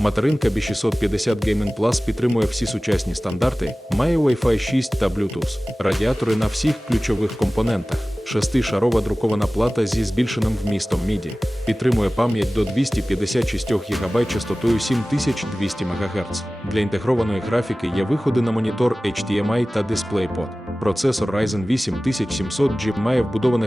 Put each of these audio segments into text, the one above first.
Материнка B650 Gaming Plus підтримує всі сучасні стандарти, має Wi-Fi 6 та Bluetooth, радіатори на всіх ключових компонентах, шестишарова друкована плата зі збільшеним вмістом MIDI, підтримує пам'ять до 256 ГБ частотою 7200 МГц. Для інтегрованої графіки є виходи на монітор HDMI та DisplayPort. Процесор Ryzen 8700G має вбудоване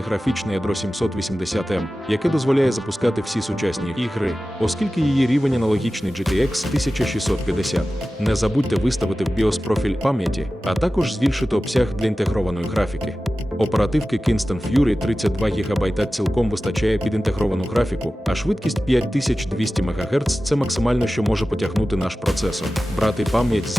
графічне ядро 780M, яке дозволяє запускати всі сучасні ігри, оскільки її рівень аналогічний GTX 1650. Не забудьте виставити в BIOS профіль пам'яті, а також збільшити обсяг для інтегрованої графіки. Оперативки Kingston Fury 32 ГБ цілком вистачає під інтегровану графіку, а швидкість 5200 МГц це максимально, що може потягнути наш процесор. Брати пам'ять з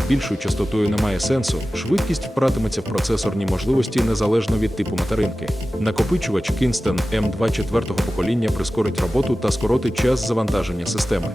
більшою частотою немає сенсу, швидкість впратиметься в процесорні можливості незалежно від типу материнки. Накопичувач Kingston M2 четвертого покоління прискорить роботу та скоротить час завантаження системи.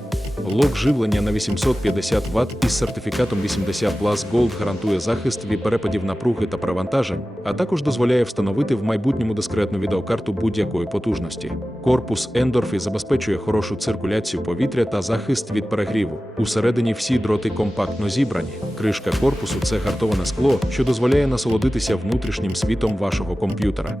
Блок живлення на 850 Вт із сертифікатом 80 Plus Gold гарантує захист від перепадів напруги та перевантажень, а також дозволяє встановити в майбутньому дискретну відеокарту будь-якої потужності. Корпус Endorphy забезпечує хорошу циркуляцію повітря та захист від перегріву. Усередині всі дроти компактно зібрані. Кришка корпусу це гартоване скло, що дозволяє насолодитися внутрішнім світом вашого комп'ютера.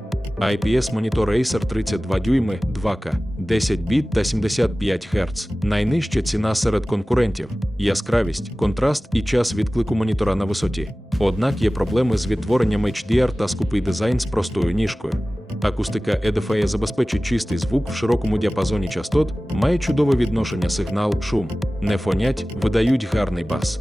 IPS монітор Acer 32 дюйми 2К, 10 біт та 75 Гц. Найнижча ціна серед конкурентів, яскравість, контраст і час відклику монітора на висоті. Однак є проблеми з відтворенням HDR та скупий дизайн з простою ніжкою. Акустика EDFA забезпечить чистий звук в широкому діапазоні частот, має чудове відношення сигнал, шум, не фонять, видають гарний бас,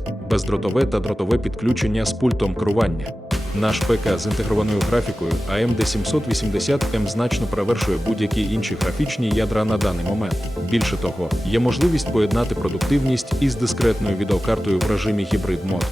бездротове та дротове підключення з пультом керування. Наш ПК з інтегрованою графікою AMD 780M значно перевершує будь-які інші графічні ядра на даний момент. Більше того, є можливість поєднати продуктивність із дискретною відеокартою в режимі гібрид мод.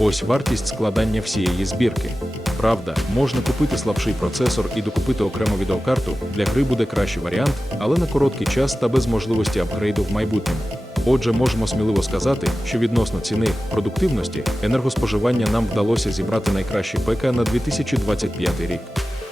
Ось вартість складання всієї збірки. Правда, можна купити слабший процесор і докупити окрему відеокарту. Для гри буде кращий варіант, але на короткий час та без можливості апгрейду в майбутньому. Отже, можемо сміливо сказати, що відносно ціни, продуктивності, енергоспоживання нам вдалося зібрати найкращі ПК на 2025 рік.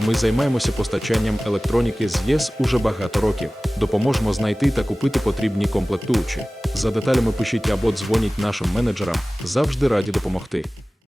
Ми займаємося постачанням електроніки з ЄС уже багато років. Допоможемо знайти та купити потрібні комплектуючі. За деталями пишіть або дзвоніть нашим менеджерам. Завжди раді допомогти.